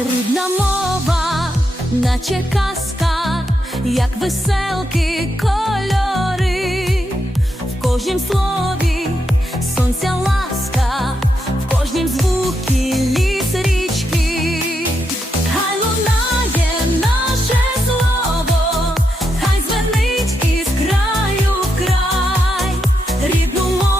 рідна мова, наче казка, як веселки кольори в кожнім слові.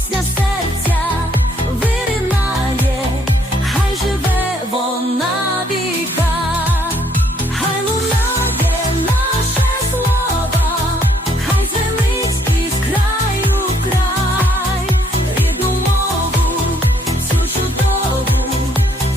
пісня серця виринає, хай живе вона віка, хай лунає наше слово, хай звенить із краю в край, рідну мову, цю чудову,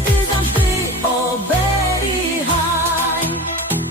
ти завжди оберігай,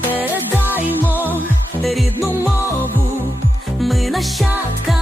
передаймо рідну мову, ми нащадка.